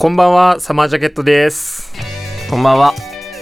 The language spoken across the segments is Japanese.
こんばんはサマージャケットです。こんばんは。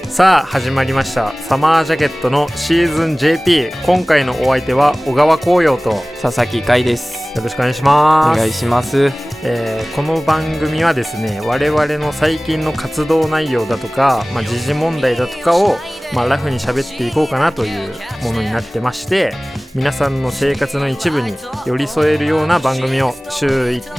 さあ始まりました。サマージャケットのシーズン JP 今回のお相手は小川紅葉と。よ佐々木海です。ろしくお願いしおます。願いします。えーこの番組はですね我々の最近の活動内容だとか、まあ、時事問題だとかを、まあ、ラフに喋っていこうかなというものになってまして皆さんの生活の一部に寄り添えるような番組を週1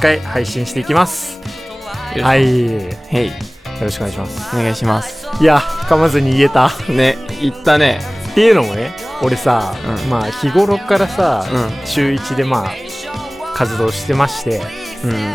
回配信していきますはい。よへいろしくお願いします。お願いします。いや噛まずに言えた。ね言ったね。っていうのもね俺さ、うん。まあ日頃からさ、う週1でまあ活動してましてんうん。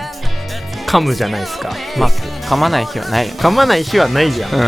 噛むじゃないですか。まあ噛まない日はないよ。噛まない日はないじゃん、だか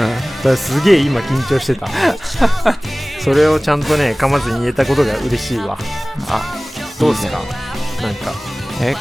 うらすげえ今緊張してた。それをちゃんとね噛まずに言えたことが嬉しいわ。んあどうですか？いいね。なんか。え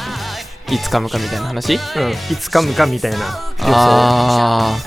いつ噛むかみたいな話？うん。いつ噛むかみたいな。予想あ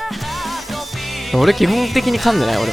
あ俺基本的に噛んでない俺も。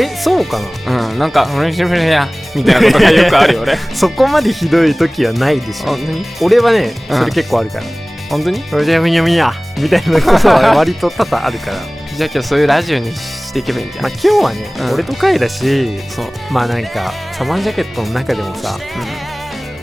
えそうかな？うんなんか「俺しぶりや」みたいなことがよくあるよ 俺。そこまでひどい時はないでしょ本当に俺はねうん。それ結構あるから。本当に「おじゃみにゃみや」みたいなことは割と多々あるから。じゃあ今日そういうラジオにしていけばいいんじゃん、まあ今日はね、うん。俺とカイだしそう。まあなんかサマージャケットの中でもさ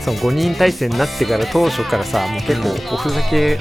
その5人体制になってから当初からさもう結構おふざけ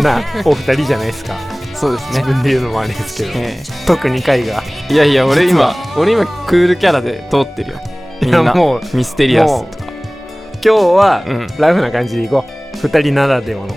なお二人じゃないですか。うん、そうです自ね分で言うのもあれですけど、え特にカイが。えいやいや俺実今俺今クールキャラで通ってるよ。みんいやな。もうミステリアスとか。今日はうん。ラフな感じでいこう。二人ならではの。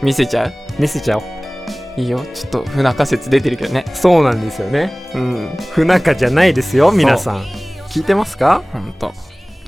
見せちゃう？見せちゃおう。いいよ。ちょっと不仲説出てるけどね。そうなんですよね。うん。不仲じゃないですよ皆さん。聞いてますか？ほんと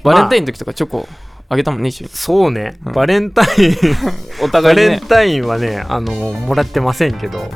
バレンタインの時とかチョコあげたもんね一緒に。そうね、うん。バレンタイン。おバ互いにね。レンタインはねあのもらってませんけど。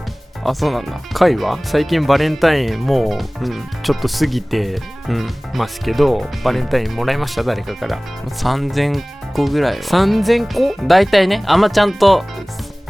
あそうなんだ。カイは最近バレンタインもううん。ちょっと過ぎてうん。ますけどバレンタインもらいました誰かから。3000個ぐらいは。3000個？大体ねあんまちゃんと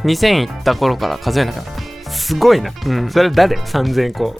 2000いった頃から数えなきゃすごいな。うん。それ誰？3000個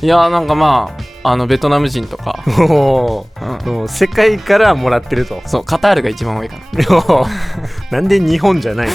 いやなんかまああのベトナム人とか、もうん。うもう世界からもらってると。そうカタールが一番多いかな。なんで日本じゃない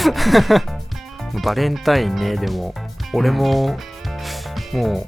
の？バレンタインねでも。俺も、も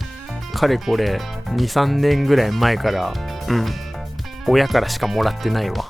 うかれこれ23年ぐらい前からうん。親からしかもらってないわ。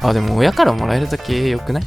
あでも親からもらえるだけよくない？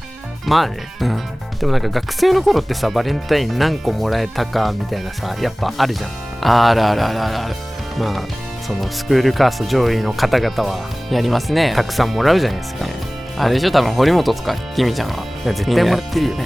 まあね。うん。でもなんか学生の頃ってさバレンタイン何個もらえたかみたいなさやっぱあるじゃん。あるあるあるあるある。まあそのスクールカースト上位の方々はやりますね。たくさんもらうじゃないですか、ねあれでしょ？多分堀本とかキミちゃんは。いや絶対もらってるよ、ね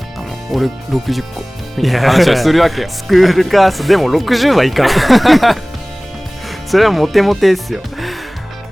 うなんかもう俺60個。みいやたいな話をするわけよ。ん、スクールカーストでも60はいかん。それはモテモテですよ、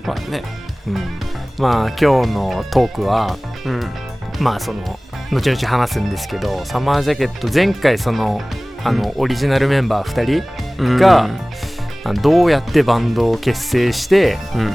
まあね。うん、まあ今日のトークはうん。まあその後々話すんですけどサマージャケット前回そのあの、オリジナルメンバー2人うん。があのどうやってバンドを結成して、うん。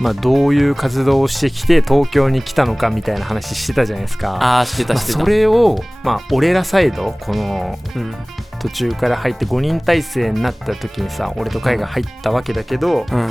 まあ、どういう活動をしてきて東京に来たのかみたいな話してたじゃないですか。ああしてたまあ、してた、それを、まあ、俺らサイドこのうん。途中から入って5人体制になった時にさ俺とカイが入ったわけだけど、うん。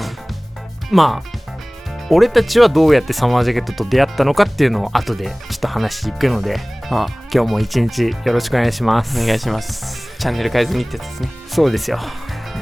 まあ俺たちはどうやってサマージャケットと出会ったのかっていうのを後でちょっと話していくのであ。今日も一日よろしくお願いします。お願いします。チャンネル変えずにってやつですね。そうですよ、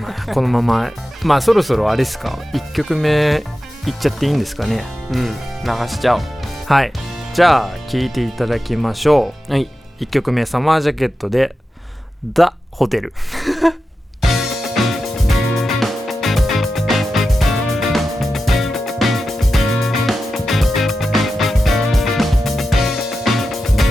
まあこのまま まあそろそろあれですか？1曲目いっちゃっていいんですかね？うん。流しちゃおう。はい。じゃあ聴いていただきましょう。はい。1曲目サマージャケットで「ザ・ホテル」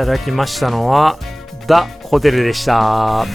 ただきましたのは「ザ・ホテル」でした。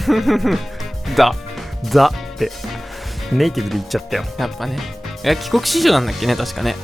だ「ザ」って。ネイティブで言っちゃったよ、やっぱね。いや帰国子女なんだっけね確かね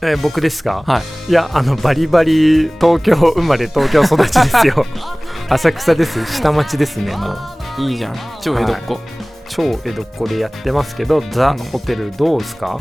えー僕ですか、はい。いやあのバリバリ東京生まれ東京育ちですよ。浅草です。下町ですねもう。いいじゃん。超江戸っ子、超江戸っ子でやってますけどザ・うん。ホテルどうですか？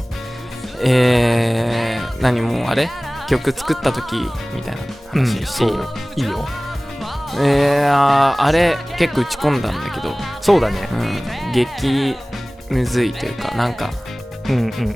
えー、何もうあれ？曲作った時みたいな話していいの、いいよ。えー、あれ結構打ち込んだんだけど、そうだね。うん、激むずいというかなんかうんうんうん。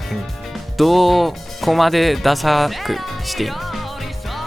どこまでダサくしていいの、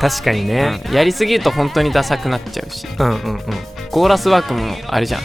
確かにね、うん。やりすぎると本当にダサくなっちゃうし。うん、うんうん。コーラスワークもあれじゃん。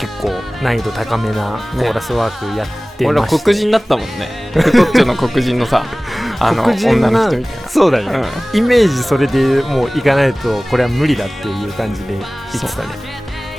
結構難易度高めなコーラスワークやって俺ました、ら黒人だったもんね。太っちょの黒人のさ あの女なの人みたいな。そうだね、うイメージそれでもういかないとこれは無理だっていう感じで言ってたね。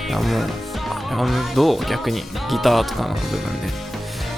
いやもうあのどう逆にギターとかの部分で。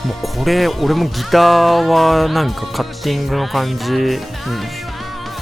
もうこれ俺もギターはなんかカッティングの感じ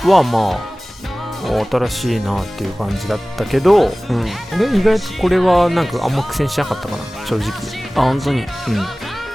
はまあ新しいなっていう感じだったけどうん、意外とこれはなんかあんま苦戦しなかったかな正直。あ本当に。うん。っ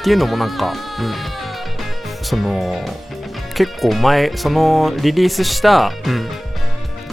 ていうのもなんかうその結構前そのリリースしたんうん。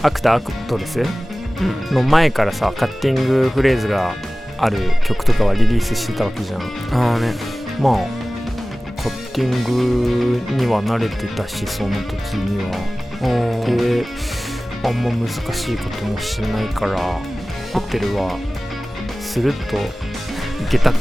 アクターアクトレスうん。の前からさカッティングフレーズがある曲とかはリリースしてたわけじゃん。ああね。まあカッティングには慣れてたしその時には。であんま難しいこともしないからホテルはスルッといけた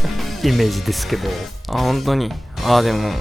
イメージですけど。あ本当に。ああでも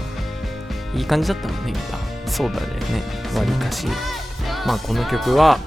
いい感じだったもんねギターそうだね。ね。わりかしまあこの曲は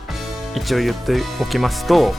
一応言っておきますと、はい。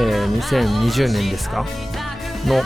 えー2020年ですか？の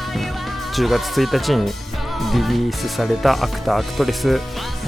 10月1日にリリースされた「アクターアクトレス」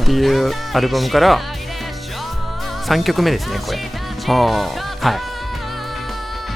っていうアルバムから3曲目ですねこれ。ははい、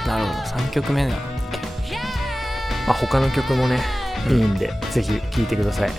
あなるほど。3曲目だまあ、他の曲もねいうん。いんで、ぜひ聴いてください。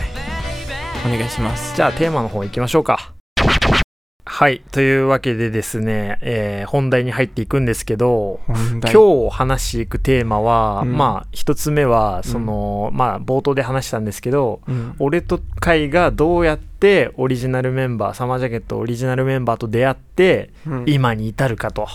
お願いします。じゃあテーマの方行きましょうかはいというわけでですね、えー本題に入っていくんですけど今日話していくテーマは、うん。まあ一つ目はその、まあ冒頭で話したんですけどうん。俺とカイがどうやってオリジナルメンバーサマージャケットオリジナルメンバーと出会ってうん。今に至るかと。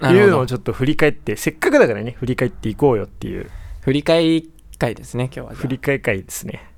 ないうのをちょっと振り返ってせっかくだからね振り返っていこうよっていう。振り返り会ですね今日は振り返り会ですね。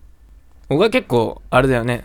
僕は結構あれだよね。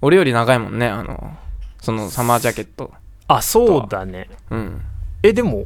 俺より長いもんねあのそのサマージャケットあそうだね。うん。えでも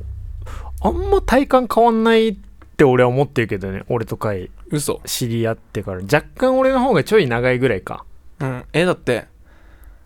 あんま体感変わんないって俺は思ってるけどね俺とカイ。嘘。知り合ってから。若干俺の方がちょい長いぐらいか。うん。えだって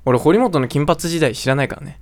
俺堀本の金髪時代知らないからね。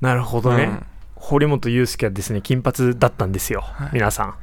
なるほどね、うん。堀本裕介はですね金髪だったんですよ、はい。皆さ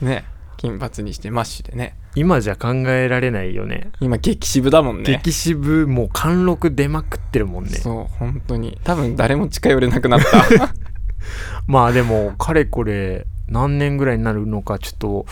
ん。ね金髪にしてマッシュでね。今じゃ考えられないよね。今激渋だもんね。激渋もう貫禄出まくってるもんね。そう本当に。多分誰も近寄れなくなった。まあでもかれこれ何年ぐらいになるのかちょっと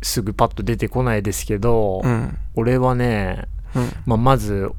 すぐパッと出てこないですけど、うん。俺はね、うん。まあ、まず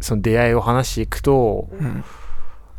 その出会いを話していくと、うん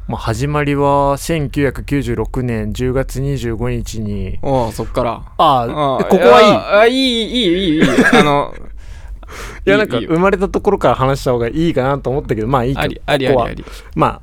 まあ、始まりは1996年10月25日に。おおそっから。あああここはいい。あいいいいいいいい。あの いやなんか生まれたところから話した方がいいかなと思ったけどまあいいかありありあここは。りあり。まあ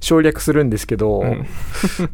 省略するんですけど、うん。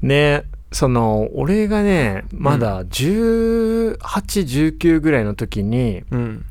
ねその俺がねまだ1819ぐらいの時にうん。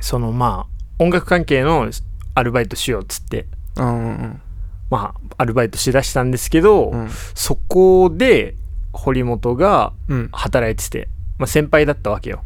そのまあ音楽関係のアルバイトしようっつって。うんうんまあアルバイトしだしたんですけど、うん。そこで堀本がうん。働いてて、まあ、先輩だったわけよ。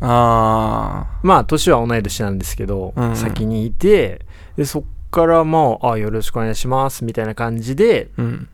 あまあ年は同い年なんですけど、うんうん。先にいてでそっからまああよろしくお願いしますみたいな感じであうん。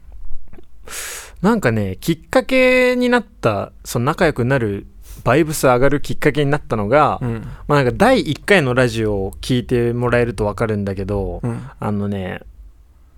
なんかねきっかけになったその仲良くなるバイブス上がるきっかけになったのが、うん。まあなんか第1回のラジオを聞いてもらえると分かるんだけど、うん。あのね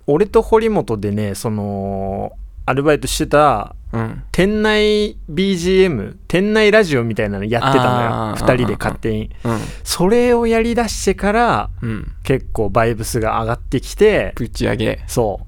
俺と堀本でねそのアルバイトしてたうん。店内 BGM 店内ラジオみたいなのやってたのよ。あー。2人で勝手に。うん。それをやりだしてからうん。結構バイブスが上がってきてぶち上げ。そ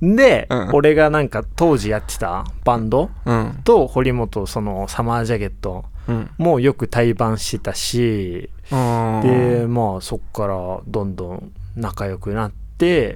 う。で、うん。俺がなんか当時やってたバンドうん。と堀本そのサマージャケットうん。もよく対バンしてたし、うん。でまあそっからどんどん仲良くなって、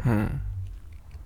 うん。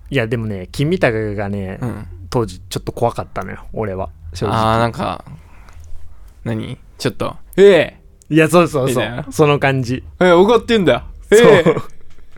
いやでもね金高がね、うん。当時ちょっと怖かったのよ俺は。正ああ直なんか何？ちょっとえいやそうそうそう。な。その感じ。ええ怒ってんだ。ええ。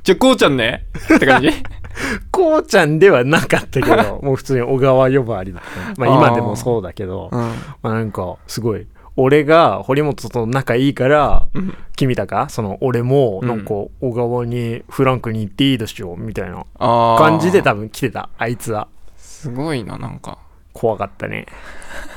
じゃあこうちゃんね？って感じ？こうちゃんではなかったけどもう普通に小川呼ばわりだった。ねまあ今でもそうだけどうん。まあなんかすごい俺が堀本と仲いいからうん。君だか？その俺もうんなん。か小川にフランクに行っていいですよみたいな感じで多分来てたあいつは。すごいななんか。怖かったね。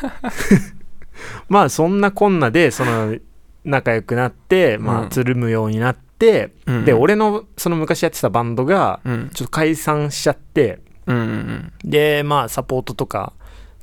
まあそんなこんなでその仲良くなってまうん。あつるむようになって、うんで俺のその昔やってたバンドがうん。ちょっと解散しちゃってうんうん。でまあサポートとか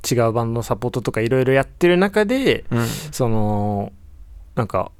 違うバンドのサポートとかいろいろやってる中でうん。そのなんか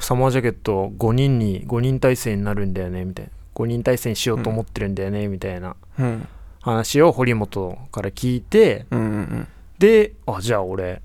サマージャケット5人に5人体制になるんだよねみたいな。5人体制にしようと思ってるんだよねみたいなうん。話を堀本から聞いてうんうんであじゃあ俺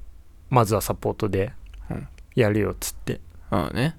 まずはサポートでうん。やるよっつって。ああね。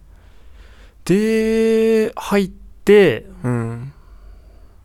で入ってうん。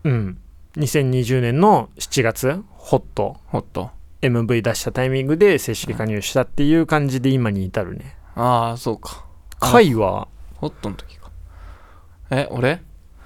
うん。2020年の7月ホット。ほっと MV 出したタイミングで正式加入したっていう感じで今に至るね。ああそうか。あ回はホットの時か。え俺？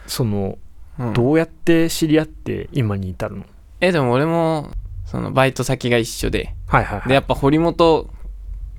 そのうん。どうやって知り合って今に至るの？えでも俺もそのバイト先が一緒で。はいはいはい。でやっぱ堀本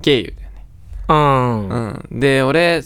経由だよね。うんうん。で俺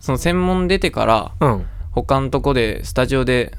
その専門出てからうん。他のとこでスタジオで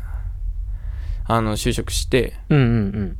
あの就職してうんうん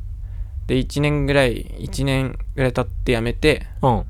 で1年ぐらい1年ぐらい経って辞めてうん。うん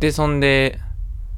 でそんで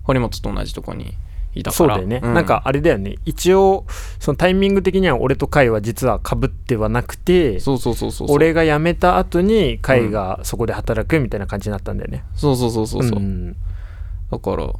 堀本と同じとこにいたから。そうだよね、うなんかあれだよね。一応そのタイミング的には俺とカイは実はかぶってはなくてそうそうそうそうそう。俺が辞めた後にカイがそこで働くみたいな感じになったんだよね。そうそうそうそうそう、ん。だから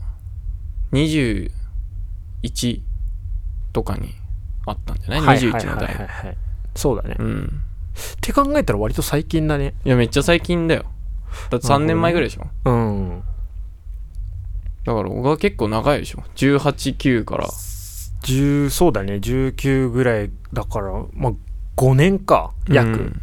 21とかにあったんじゃない、はい21はいはいの代はい。はいそうだね、っうんて考えたら割と最近だね。いやめっちゃ最近だよ。だって3年前ぐらいでしょ。うん。だから僕は結構長いでしょ。189から。10そうだね。19ぐらいだからまあ5年か約、うん。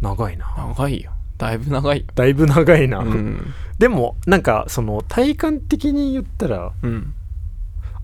長いな。長いよ。だいぶ長いよ。だいぶ長いな、うん。でもなんかその体感的に言ったらうん。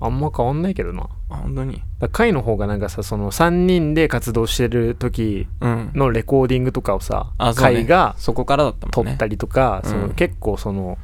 あんま変わんないけどな。あ本当に？だ回の方がなんかさその3人で活動してる時うん。のレコーディングとかをさうね。回がそこからだったもんね。撮ったりとか、うん。その結構その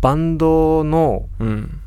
バンドのうん。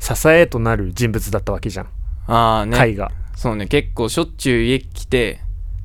支えとなる人物だったわけじゃん、ああね。回が。そうね。結構しょっちゅう家来て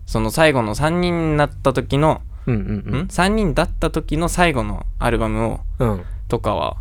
その最後の3人になった時の、うんうんん。3人だった時の最後のアルバムをうんうん。とかは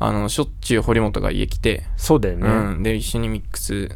あのしょっちゅう堀本が家来て、そうだよね、うん、で一緒にミックス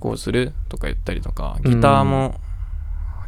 こうするとか言ったりとかギターも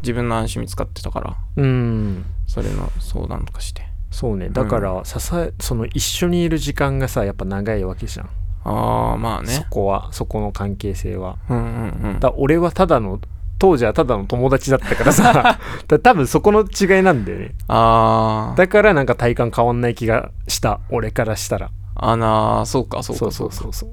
自分の安心見使ってたからうん。それの相談とかして。そうね。だから支えその一緒にいる時間がさやっぱ長いわけじゃん、ああまあそねこはそこの関係性は。うんうんうん。だ俺はただの当時はただの友達だったからさ。だ多分そこの違いなんだよね。あー。だからなんか体感変わんない気がした。俺からしたら。あなあそうかそうかそうかそうそうそう。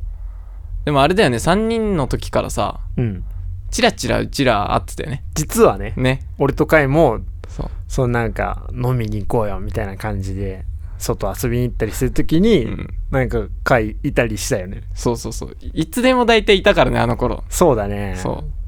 でもあれだよね。3人の時からさうん。チラチラうちら会ってたよね。実はねね。俺とカイもそう。そのなんか飲みに行こうよみたいな感じで外遊びに行ったりするときに、うん。なんかカイいたりしたよね。そうそうそう。いつでも大体いたからねあの頃。そうだね。そう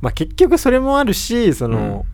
まあ結局それもあるしその、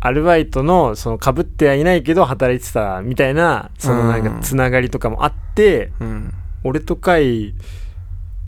アルバイトのその被ってはいないけど働いてたみたいなそのなんかつながりとかもあって、うん。俺とカイ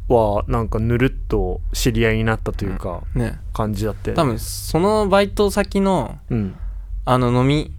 はなんかぬるっと知り合いになったというか、ね。感じだったよね。多分そのバイト先のうん。あの飲み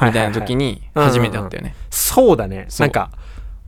みたいな時にに初めて会ったよね。そうだね。なんか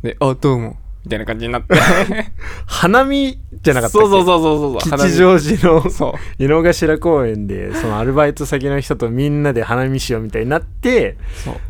で「あどうも」みたいな感じになって。花見じゃなかったっけ？そうそうそうそうそう吉祥寺の井の頭公園でそのアルバイト先の人とみんなで花見しようみたいになって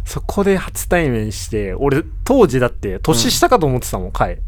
そこで初対面して俺当時だって年下かと思ってたもん、カイ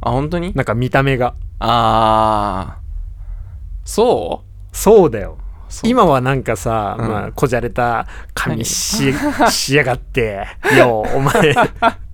あ本当に？なんか見た目が。あー。そそうだよ。今はなんかさ、うん。まあ、こじゃれた髪ししやがって。よお前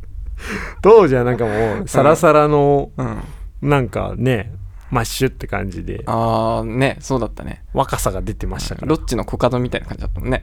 当時はなんかもうサラサラのうん。なんかねマッシュって感じで。ああねそうだったね。若さが出てましたから。ロッチのコカドみたいな感じだったもんね。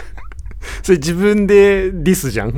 それ自分でディスじゃん？い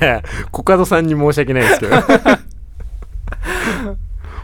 やコカドさんに申し訳ないですけど。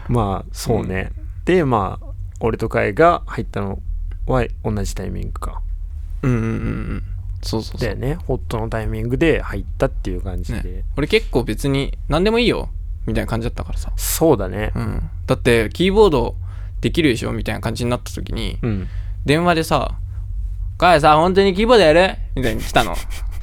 まあそうね、でまあ俺とカイが入ったのは同じタイミングか。うんうんうんうんそうそうだよね。ホットのタイミングで入ったっていう感じで、ね。俺結構別に何でもいいよ。みたいな感じだったからさ。そうだね。うん。だってキーボードできるでしょ？みたいな感じになった時にうん。電話でさ「かやさ本当にキーボードやる?」みたいに来たの。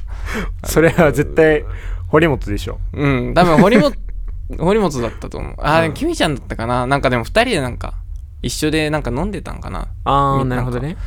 それは絶対堀本でしょ。うん。多分堀本 堀本だったと思う。あー、うん。キミちゃんだったかな？なんかでも2人でなんか一緒でなんか飲んでたんかな？ああみな。るほどね。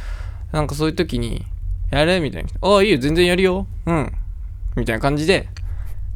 なんかそういう時に「やる?」みたいな「ああいいよ全然やるよ。うん」みたいな感じで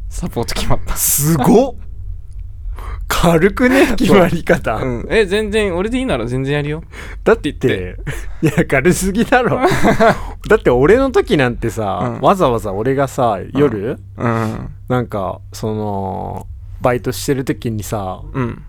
サポート決まった。すごっ。軽くね決まり方、うん、え全然俺でいいなら全然やるよ。だっていや軽すぎだろ。だって俺の時なんてさ、うん。わざわざ俺がさ夜、うん。なんかそのバイトしてる時にさうん。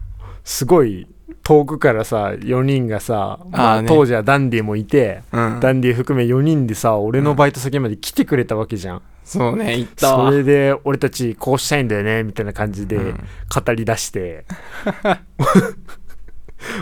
すごい遠くからさ4人がさ、まあ当時はダンディもいて、うん。ダンディ含め4人でさ俺のバイト先まで来てくれたわけじゃん、そうね言った。わそれで俺たちこうしたいんだよねみたいな感じでうん。語り出して、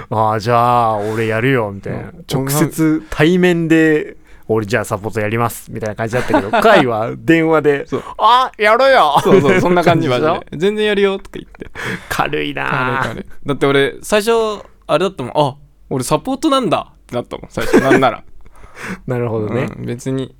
ああじゃあ俺やるよみたいな。うん。直接対面で俺じゃあサポートやりますみたいな感じだったけど カイは電話でそう「あやろうよ!」そうそうそんな感じマジで。全然やるよとか言って。軽いな軽い軽い。だって俺最初あれだったもん。あ俺サポートなんだってなったもん最初。なんなら、なるほどね、うん、別に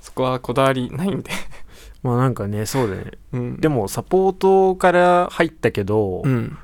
そこはこだわりないんで、まあなんかねそうだね。うん、でもサポートから入ったけど、うん。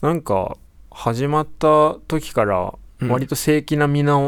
なんか始まった時からうん。割と正規なみな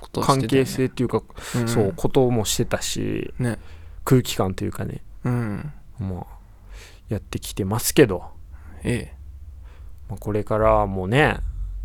こと関係性っていうか、うん。そうこともしてたしね。空気感というかね。うん。まあやってきてますけど、えまあ、これからもね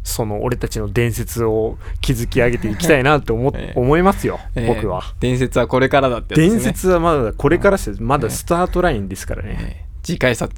その俺たちの伝説を築き上げていきたいなと思, ええ。思いますよええ。僕は、え伝説はこれからだってやつ伝説はまだこれからです。まだスタートラインですからね、ええ。次回作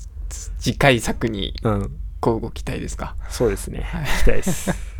次回作にうん。交互期待ですか？そうですね、はい。期待です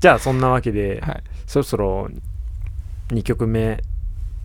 じゃあそんなわけで、はい。そろそろ2曲目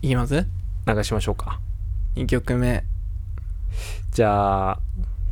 いきます？流しましょうか ?2 曲目。じゃあ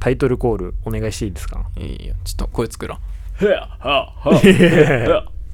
タイトルコールお願いしていいですか？いいよ。ちょっと声作ろ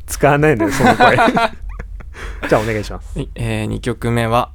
使わないのよその声。じゃあお願いします。え2曲目は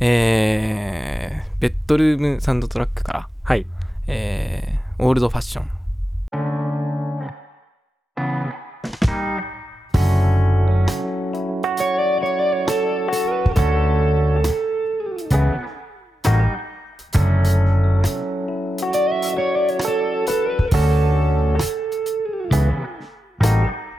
えー、ベッドルームサウンドトラックから。はい。えー、オールドファッション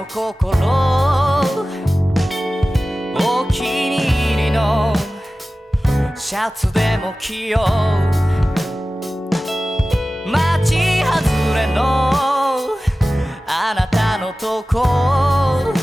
の心。お気に入りのシャツでも着よう。街外れのあなたのとこ。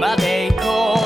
まで行こ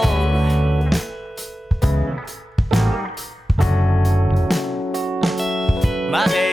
う。まで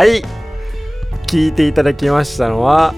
はい。聞いていただきましたのは、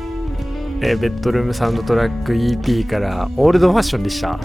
えーベッドルームサウンドトラック EP からオールドファッションでした。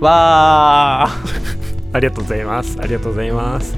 わあ ありがとうございます。ありがとうございます。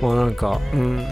もうなんかうん。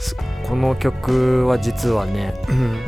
すこの曲は実はねうん。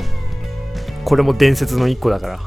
これも伝説の一個だから。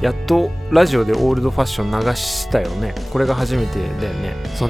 やっとラジオでオールドファッション流したよね。これが初めてだよね。そ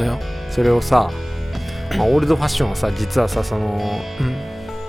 それをさ、まあ、オールドファッションはさ実はさそのうん。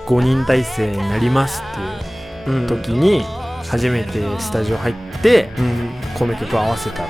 5人体制になりますっていううん。時に初めてスタジオ入ってうん。この曲を合わせたっ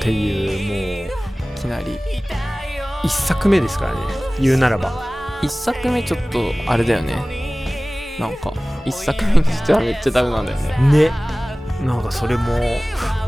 ていうもういきなり。一作目ですからね。言うならば。一作目ちょっとあれだよね。なんか一作目にしてはめっちゃダメなんだよね。ね。なんかそれも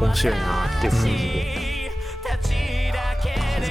面白いなっていう雰囲気で、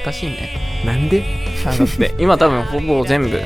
恥ずかしいね。なんで、あだって 今多分ほぼ全部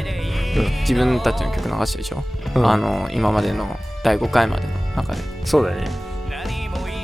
自分たちの曲流してるでしょ、うん。あの今までの第5回までの中で。そうだね。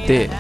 で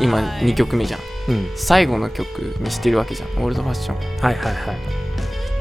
今2曲目じゃん。うん。最後の曲にしてるわけじゃん。オールドファッションはいはいはい。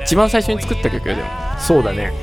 一番最初に作った曲よでも。そうだね。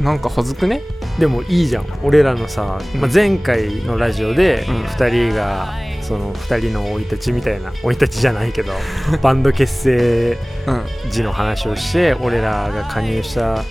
なんかはずくね？でもいいじゃん。俺らのさ、まあ、前回のラジオでうん。2人がその2人の生い立ちみたいな生い立ちじゃないけど バンド結成うん時の話をして俺らが加入した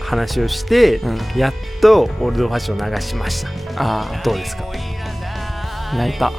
話をして、うん。やっとオールドファッションを流しました。あどうですか？あ泣いた。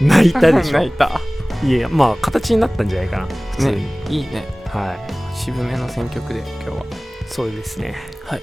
泣いたでしょ？泣いた。いやまあ形になったんじゃないかな普通に、ねいいね。はい。渋めの選曲で今日は。そうですね。はい。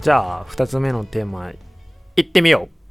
じゃあ2つ目のテーマいってみよう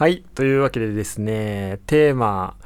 はいというわけでですねテーマ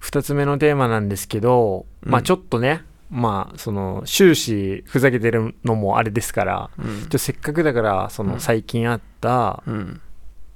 2つ目のテーマなんですけど、うん。まあちょっとねまあその終始ふざけてるのもあれですからうん。じゃせっかくだからそうのん。最近あったうん。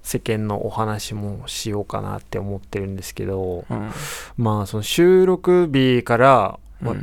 世間のお話もしようかなって思ってるんですけどうん。まあその収録日からま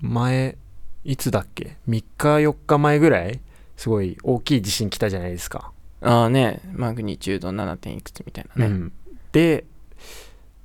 前いつだっけ？3日4日前ぐらいすごい大きい地震来たじゃないですか、ああねマグニチュード 7. 点いくつみたいなね、うん。で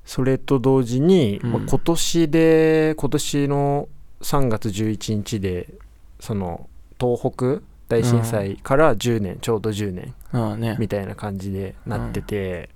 それと同時に、うん。まあ今年で今年の3月11日でその東北大震災から10年、ちょうど10年ね。みたいな感じでなってて、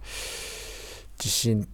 地震。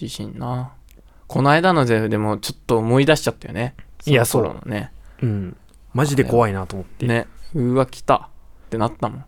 自信な。この間のゼフでもちょっと思い出しちゃったよね。いやその頃のね。うん。マジで怖いなと思って、ね。うわ来た。ってなったもん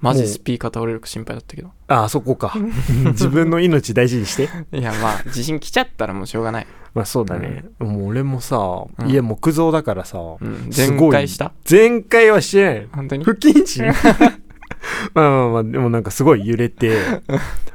マジスピーカー倒れるか心配だったけど。ああそこか。自分の命大事にして。いやまあ地震来ちゃったらもうしょうがない、まあそうだね、もう俺もさ、ん。家木造だからさ、うん、全開した？全壊はしてない。本当に？不謹慎？まあまあまあでもなんかすごい揺れて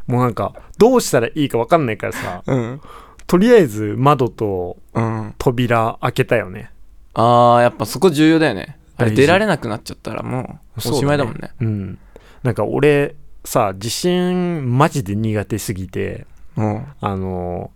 もうなんかどうしたらいいか分かんないからさうん。とりあえず窓とうん。扉開けたよね。あーやっぱそこ重要だよね。あれ出られなくなっちゃったらもうおしまいだもんね。うんなんか俺さ地震マジで苦手すぎてうんあの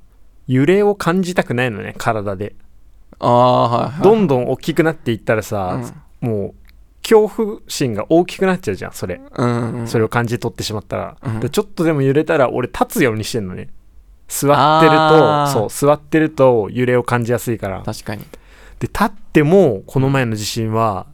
揺れを感じたくないのね体で。ああはいはい。どんどん大きくなっていったらさ、もう恐怖心が大きくなっちゃうじゃんそれ。うんうんそれを感じ取ってしまったら、うん。でちょっとでも揺れたら俺立つようにしてんのね。座ってるとそう座ってると揺れを感じやすいから。確かに。で立ってもこの前の地震は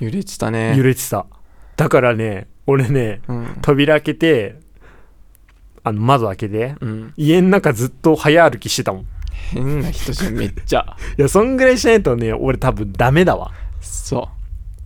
揺れてたね。揺れてた、だからね俺ねうん。扉開けてあの窓開けてうん。家の中ずっと早歩きしてたもん。い変な人じゃんめっちゃ。やそんぐらいしないとね俺多分ダメだわ。そ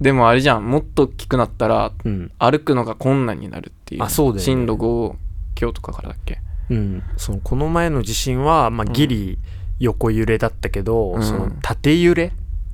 う。でもあれじゃんもっと大きくなったらうん。歩くのが困難になるっていう。あそうだよね。震度5強とかからだっけ？うん。そのこの前の地震は、まあ、ギリ横揺れだったけど、うん。その縦揺れ？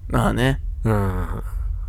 まあね。うん。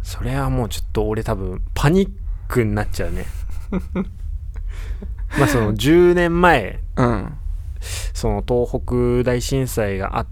それはもうちょっと俺多分パニックになっちゃうね。まあその10年前うん。その東北大震災があっ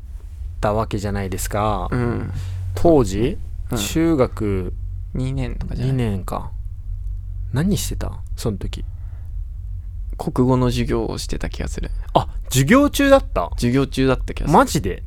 たわけじゃないですか、うん。当時、うん。中学2年とかじゃ2ない？年か。何してた？その時。国語の授業をしてた気がする。あ授業中だった？授業中だった気がする。マジで？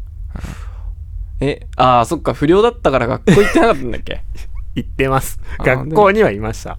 えああそっか。不良だったから学校行ってなかったんだっけ？行ってます。あ学校にはいました。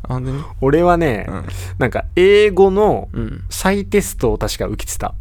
俺はね、うん。なんか英語のうん。再テストを確か受けてた。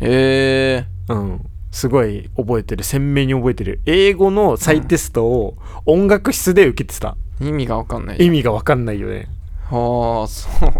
ええうん。すごい覚えてる。鮮明に覚えてる。英語の再テストを音楽室で受けてた、意味がわかんない。意味が分かんないよね。はあそう。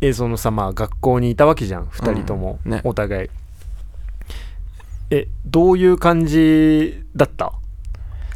えそのさまあ学校にいたわけじゃん。2人とも、ね。お互い。えどういう感じだった？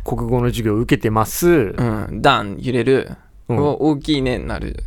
国語の授業受けてます、うん。ダン揺れる、うん。大きいねになる。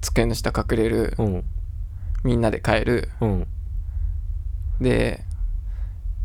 机の下隠れる、うん。みんなで帰る。うん。で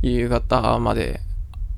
夕方まで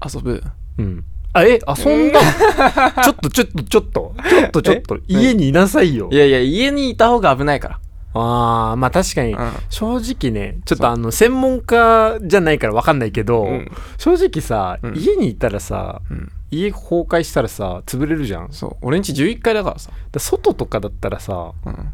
遊ぶ。うん。あえ？遊んだのちょっとちょっとちょっと。ちょっとちょっと。家にいなさいよ。いやいや家にいた方が危ないかああまあ確かに。ら正直ねちょっとあの専門家じゃないから分かんないけど、うん、うん正直さ、うん。家にいたらさうん、家崩壊したらさ潰れるじゃん。そう。俺んち11階だからさ、ら外とかだったらさうん。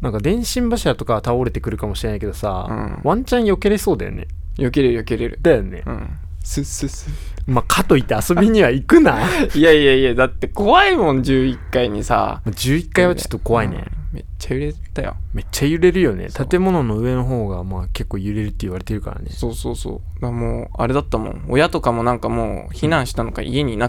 なんか電信柱とかは倒れてくるかもしれないけどさ、うん。ワンチャン避けれそうだよね。避けれる避けれる。だよね、うん。スッスッスまあかといって遊びには行くな。ッ いやいやいやだって怖いもん11階にさ。11階はちょっと怖いね、うんめっちゃ揺れたよ。めっちゃ揺れるよね。そう。建物の上の方がまあ結構揺れるって言われてるからね。そうそうそう。だからもうあれだったもん。親とかもなんかもう避難したのか家にいな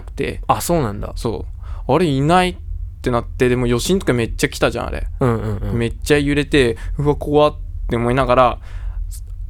くて。あそうなんだ。そう。あれいないってなってでも余震とかめっちゃ来たじゃんあれ、うんうんうん。めっちゃ揺れてうわ怖って思いながら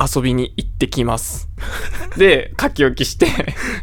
遊びに行ってきます。で書き置きして。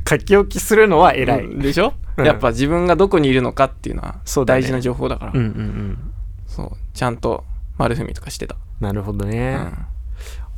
書き置きするのは偉い、うん。でしょ、うん。やっぱ自分がどこにいるのかっていうのはそうだね。大事な情報だから。うんうんうんそうちゃんと丸踏みとかしてた、なるほどうね、ん。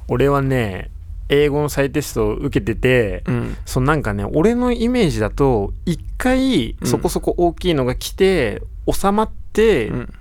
俺はね英語の再テストを受けてて、うん。そのなんかね俺のイメージだと一回うん。そこそこ大きいのが来て、収まって、うん。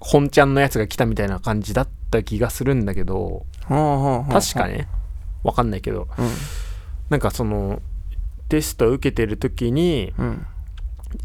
本ちゃんのやつが来たみたいな感じだった気がするんだけど確かね。わかんないけど。うん。なんかそのテストを受けてる時にうん。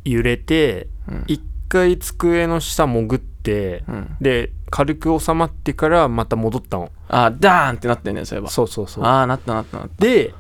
揺れてうん。一回机の下潜ってうん。で軽く収まってからまた戻ったの。あダーンってなってんねそういえば。そうそうそう。ああなったなったなった。で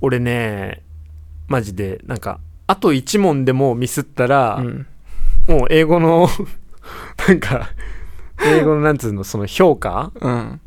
俺ねマジでなんかあと1問でもミスったら、うん。もう英語の なんか英語のなんつうのその評価うん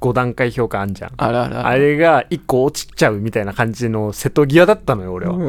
5段階評価あんじゃん。あるあるあれが1個落ちちゃうみたいな感じの瀬戸際だったのよ俺は。おーおー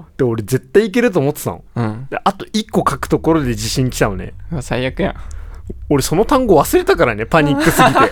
おで俺絶対いけると思ってたの。ーうん。であと1個書くところで自信来たのね。うわ最悪や俺その単語忘れたからねパニックすぎて。ん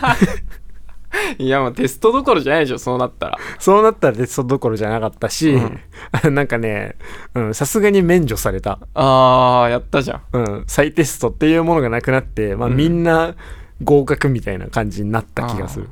いやもうテストどころじゃないでしょそうなったら。そうなったらテストどころじゃなかったし、なんかねうんさすがに免除された。あーやったじゃん。うん、再テストっていうものがなくなって、まあ、うん。みんな合格みたいな感じになった気がする。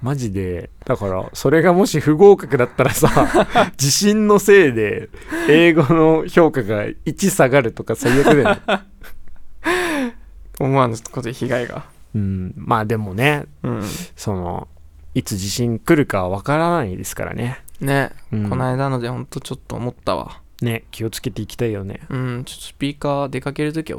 マジで、だから、それがもし不合格だったらさ、自信のせいで、英語の評価が1下がるとか最悪だよね。思わぬことで被害がうん、まあでもね、うんその、いつ地震来るかはわからないですからね。ね、うんこの間のでほんとちょっと思ったわね、気をつけていきたいよね。うんちょっとスピーカー出かけるときは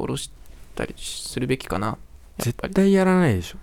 下ろしたりするべきかな絶対やらないでしょ。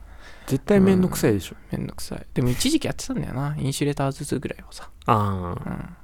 絶対めんどくさいでしょ。めんどくさい。でも一時期やってたんだよな。インシュレーターずつぐらいはさ。ああ。うん。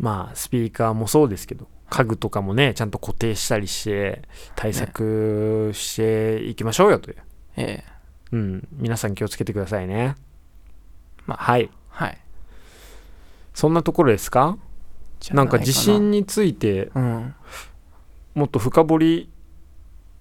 まあスピーカーもそうですけど家具とかもねちゃんと固定したりして対策していきましょうよという、ええ。うん。皆さん気をつけてくださいね。まあはい。はい。そんなところですか？なんか地震についてうん。もっと深掘り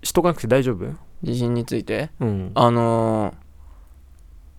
しとかなくて大丈夫？地震について。うん。あのー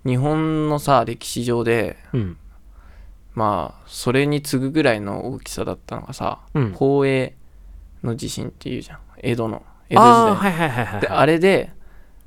日本のさ歴史上でうん。まあそれに次ぐぐらいの大きさだったのがさうん。宝永の地震っていうじゃん。江戸の江戸時代。ああはいはいはいはいであれで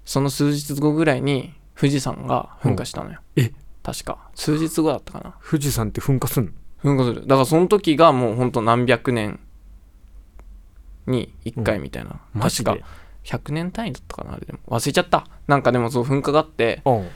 その数日後ぐらいに富士山が噴火したのよ、うん。え？確か。数日後だったかな。富士山って噴火すんの？噴火する。だからその時がもうほんと何百年に1回みたいな、マジで？確か100年単位だったかなあれでも。忘れちゃった。なんかでもそう噴火があってうん。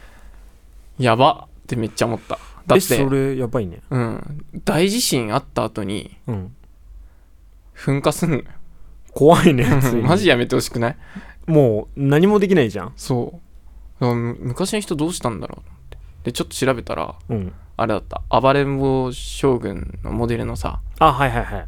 やばってめっちゃ思った。だってえそれやばいね。うん、大地震あった後にうん。噴火すんのよ。怖いね 普通に。マジやめてほしくない？もう何もできないじゃん。そう。昔の人どうしたんだろうと思って。でちょっと調べたらうん。あれだった。暴れん坊将軍のモデルのさあはいはいはい。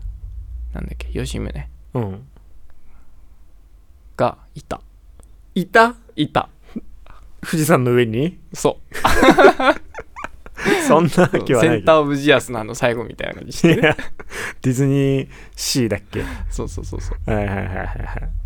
なんだっけ？吉宗うんがいた。いた？いた。富士山の上に？そう。そんなわけはない。センター・オブ・ジアスのあの最後みたいな感じして。るいやディズニーシーだっけ？そうそうそうそう。はいはいはいはい。はい。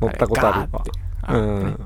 乗ったことあるわ。うねん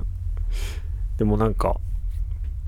でもなんか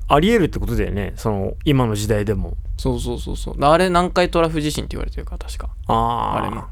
ありえるってことだよね。その今の時代でも。そうそうそうそう。あれ南海トラフ地震って言われてるから確か。ああれも。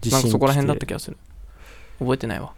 地震なんかそこら辺だっ来た気がする。覚えてないわ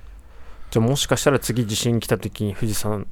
じゃあもしかしたら次地震来た時に富士山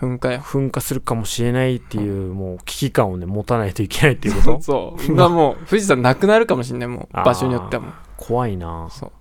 噴火よ。噴火するかもしれないっていうもう危機感をね持たないといけないっていうこと？そうだもう 富士山なくなるかもしんないもう場所によってはも。う怖いな。そう。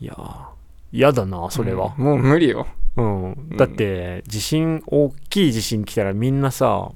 いやー。嫌だなそれは。うん。もう無理よ。うん、だって地震大きい地震来たらみんなさ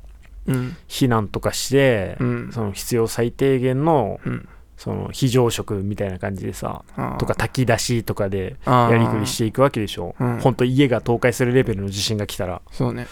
うん。避難とかして、うん。その必要最低限のうんその非常食みたいな感じでさとか炊き出しとかでやりくりしていくわけでしょ、うん。ほんと家が倒壊するレベルの地震が来たら。そうね。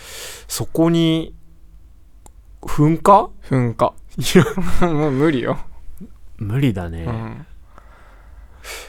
そこに噴火？噴火。いや。もう無理よ、無理だね、うん、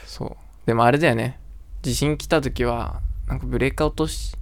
そう。でもあれだよね。地震来た時はなんかブレーカー落とし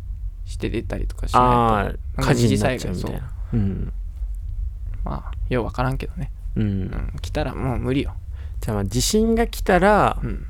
して出たりとかしないと。火事になっちゃうみたいな。う。ん、まあようわからんけどね、うん。うん、来たらもう無理よ、じゃあまあ地震が来たら、うん。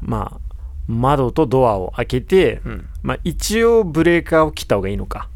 まあ窓とドアを開けて、うん、まあ一応ブレーカーを切った方がいいのか。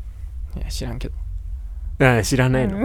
いや知らんけど。あ知らないの。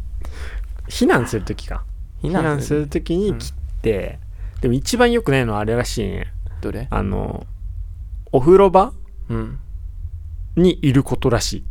避難するときか。避難するときに切って、でも一番良くないのはあれらしいね。どれ？あのお風呂場うん。にいることらしい。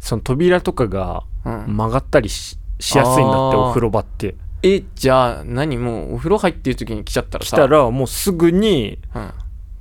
その扉とかがうん。曲がったりししやすいんだってお風呂場ってえじゃあ何もうお風呂入ってる時に来ちゃったらさ。来たらもうすぐにうん、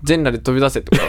全裸で飛び出せってこ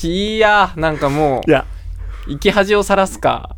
と？いやー。なんかもいや。う生き恥をさらすか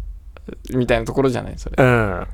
みたいなところじゃない？それ。うん。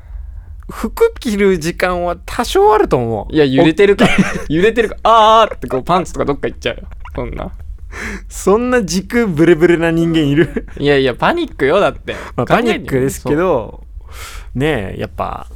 服着る時間は多少あると思う。いや揺れてるか。ら 揺れてるか。らあーってこうパンツとかどっか行っちゃうよ。そんな。そんな軸ブレブレな人間いる？いやいやパニックよだって、まあパニックですけどねえやっぱ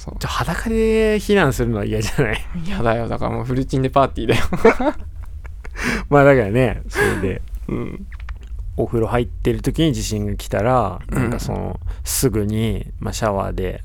そう。ちょ裸で避難するのは嫌じゃない？嫌だよ。だからもうフルチンでパーティーだよ。まあだからねそれでうん。お風呂入ってる時に地震が来たらうん。なんかそのすぐに、まあ、シャワーで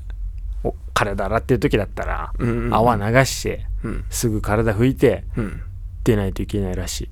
お体洗ってる時だったらうん泡流してうん。すぐ体拭いてうん。出ないといけないらしい。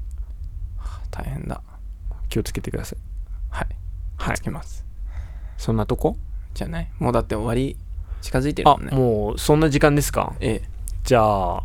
大変だ。気をつけてください。はい。はい。つけます。そんなとこ？じゃない。もうだって終わり近づいてるあもんね。もうそんな時間ですか？ええ。じゃあ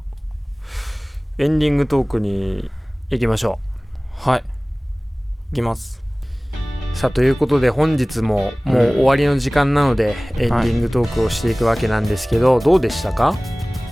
エンディングトークに行きましょはい。いきます。うさあということで本日ももう終わりの時間なので、エンディングトークをしていくわけなんですけど、どうでしたか？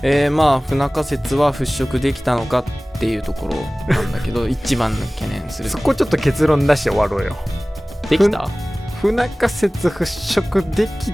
えー、まあ不仲説は払拭できたのかっていうところなんだけど 一番の懸念する。そこちょっと結論出して終わろうよ。できた？不仲説払拭でき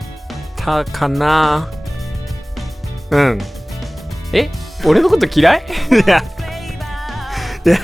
たかな。うん。え？俺のこと嫌い？いや。いや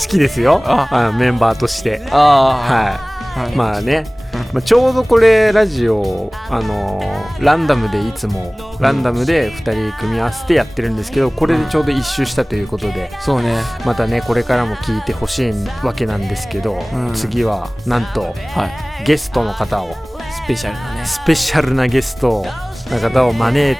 好きですよ。あ。あメンバーとして。あはあ、はい。いまあね、まあ、ちょうどこれラジオあのーランダムでいつもランダムで2人組み合わせてやってるんですけどこれでちょうど一周したということでそうね。またねこれからも聞いてほしいわけなんですけど、うん。次はなんとはい。ゲストの方をスペシャルなね。スペシャルなゲストの方を招い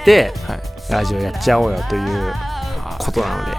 てはい。ラジオやっちゃおうよというあことなので。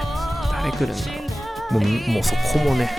誰来るんだろう。もうもうそこもね。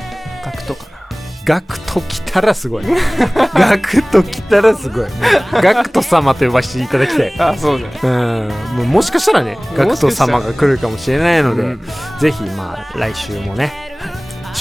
ガクトかな。ガクト来たらすごい ガクト来たらすごいもうガクト様と呼ばせていただきたい。あそうだねうん。もうもしかしたらねガクト様が来るかもしれないので、うん。ぜひまあ来週もね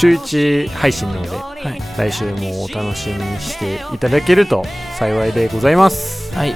週1配信なのではい。来週もお楽しみにしていただけると幸いでございます。はい。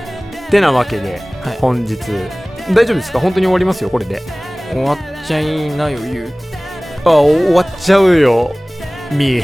てなわけで、はい。本日大丈夫ですか？本当に終わりますよこれで。終わっちゃいなよ言う。あ終わっちゃうよみ。ー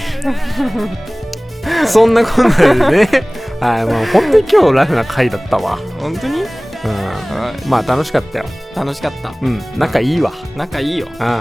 そんなこんなでね。はいもう本当に今日ラフな回だったわ。本当に？うん。はまあ楽しかったよ。い楽しかった。うん。仲いいわ。仲いいよ。うん。う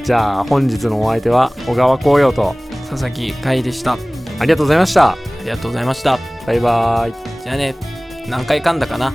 ん。じゃあ本日のお相手は小川紅葉と。佐々木海でした。あありがとうございました。りがとうございました。バイバイ。じゃあね。何回噛んだかな